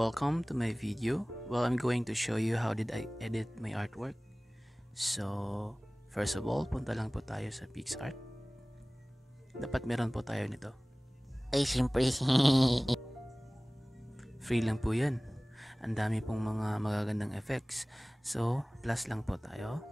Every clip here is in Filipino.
Welcome to my video. Well, I'm going to show you how did I edit my artwork. So, first of all, punta lang po tayo sa PixArt. Dapat meron po tayo nito. Ay, siyempre. Free lang po yan. Ang dami pong mga magagandang effects. So, plus lang po tayo.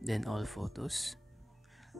Then, all photos.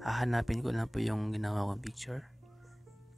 Hahanapin ko lang po yung ginawa kong picture.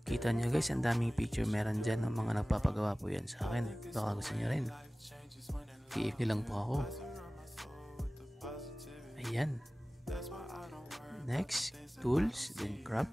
Kita nyo guys, ang daming picture meron dyan ng mga nagpapagawa po yan sa akin. Baka gusto nyo rin. i nyo lang po ako. Ayan. Next, tools, then crop.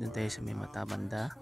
Doon tayo sa may mata banda.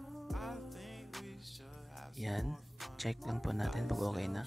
Yan. Check lang po natin pag okay na.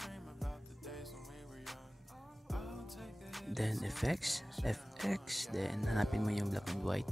Then effects, FX, then hanapin mo yung black and white.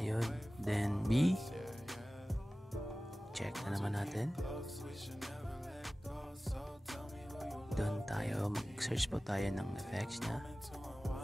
Ayun. Then B. Check na naman natin. Doon tayo, mag-search po tayo ng effects na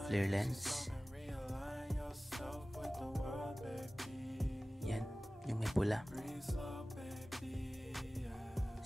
flare lens. Yan, yung may pula.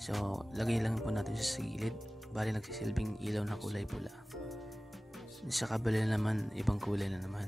So, lagay lang po natin sa gilid. Bali nagsisilbing ilaw na kulay pula. Sa kabila naman, ibang kulay na naman.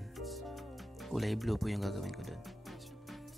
Kulay blue po yung gagawin ko doon.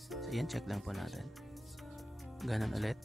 So, yan, check lang po natin. Ganon ulit.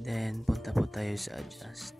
Then, punta po tayo sa adjust.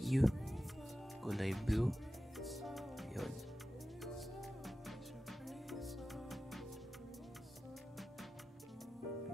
U. Kulay blue. Yun.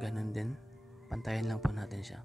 Ganon din. Pantayan lang po natin siya.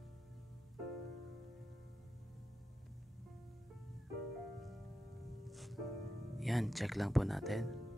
Yan, check lang po natin.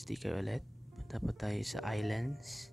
Sticker ulit. Punta po tayo sa islands.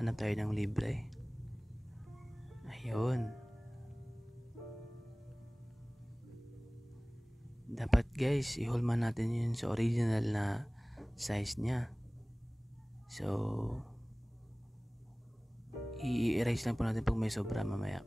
Hanap tayo ng libre. Ayun. Dapat guys, ihulma natin yun sa original na size niya. So, i-erase lang po natin pag may sobra mamaya.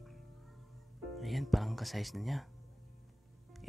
Ayan, parang ka-size na niya.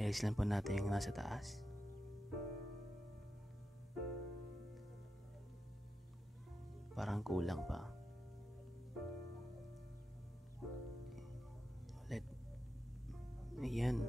Erase lang po natin yung nasa taas. Parang kulang pa. Ulit. Ayan.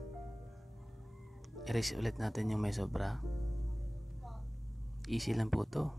Erase ulit natin yung may sobra. Easy lang po to.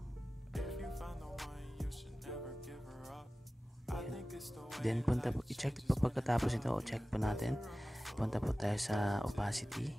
Then punta po, i-check po pagkatapos ito, check po natin. Punta po tayo sa opacity.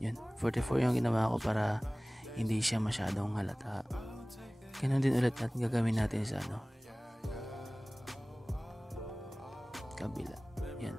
Yan, 44 yung ginawa ko para hindi siya masyadong halata. Ganun din ulit natin gagawin natin sa ano. Kabila. Yan.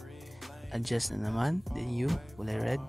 Adjust na naman. Then you, kulay red.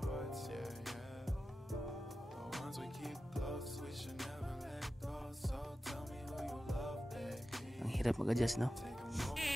Ang hirap mag-adjust, no?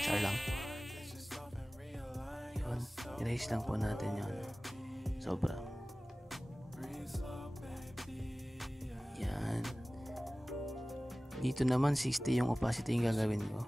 Char lang. Yun. Erase lang po natin yung ano. Sobra. Yan. Dito naman 60 yung opacity yung gagawin ko.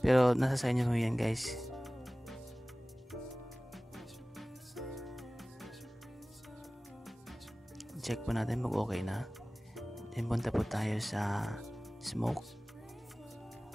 Pero nasa sa inyo yan guys. Check po natin mag okay na. Then punta po tayo sa smoke.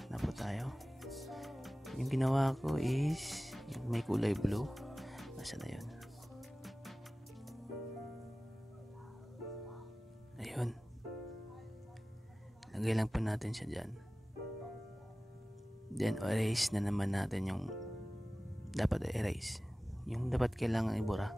Na po tayo. Yung ginawa ko is yung may kulay blue. Nasa na yun? Ayun. Lagay lang po natin siya dyan. Then erase na naman natin yung dapat erase. Yung dapat kailangan ibura.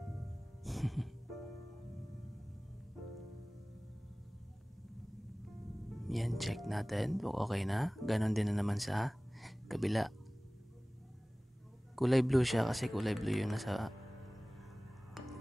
Yan, check natin okay na. Ganon din na naman sa kabila. Kulay blue siya kasi kulay blue yung nasa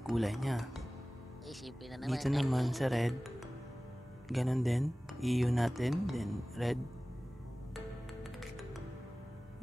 kulay niya. Ay, siyempre na naman. Dito naman sa red, ganon din. EU natin, then red.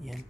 Yan.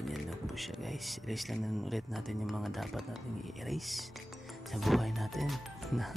Ganyan na po siya guys. Erase lang na ulit natin yung mga dapat natin i-erase sa buhay natin. Na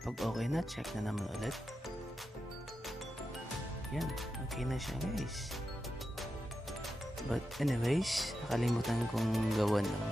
Pag okay na, check na naman ulit. Yan, okay na siya guys. But anyways, nakalimutan kong gawan ng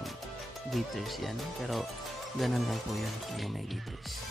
glitters yan. Pero ganun lang po yun yung may glitters.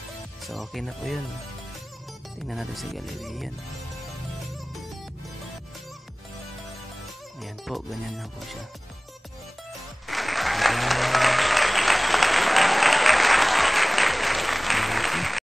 So okay na po yun. Tingnan natin sa gallery yan. Ayan po, ganyan lang po siya.